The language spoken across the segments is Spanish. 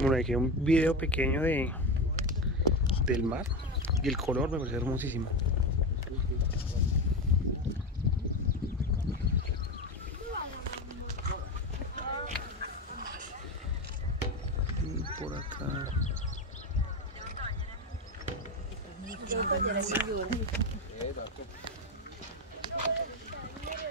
Bueno, aquí un video pequeño de del mar y el color me parece hermosísimo.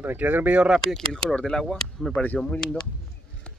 Bueno, quiero hacer un video rápido aquí el color del agua, me pareció muy lindo.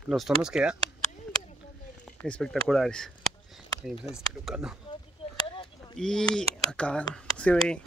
Los tonos que da, espectaculares. Y acá se ve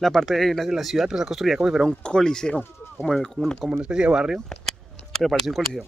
la parte de la, ciudad, pero está construida como si fuera un coliseo, como, como una especie de barrio, pero parece un coliseo.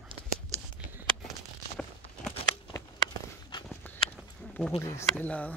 Por este lado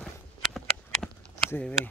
se ve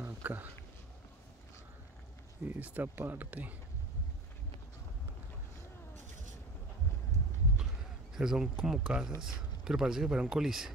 acá. Esta parte. O sea, son como casas pero parece que fuera un coliseo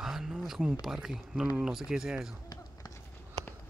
ah no es como un parque. No, no, no sé qué sea eso.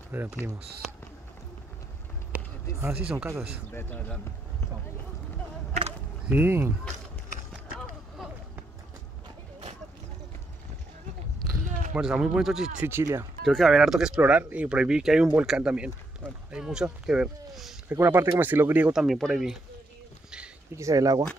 A ver ampliemos. Ah sí son casas. Sí Bueno, está muy bonito Chi- Sicilia. Creo que va a haber harto que explorar y por ahí vi que hay un volcán también. Bueno, hay mucho que ver. Hay una parte como estilo griego también por ahí vi. Y aquí se ve el agua.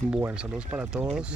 Bueno, saludos para todos.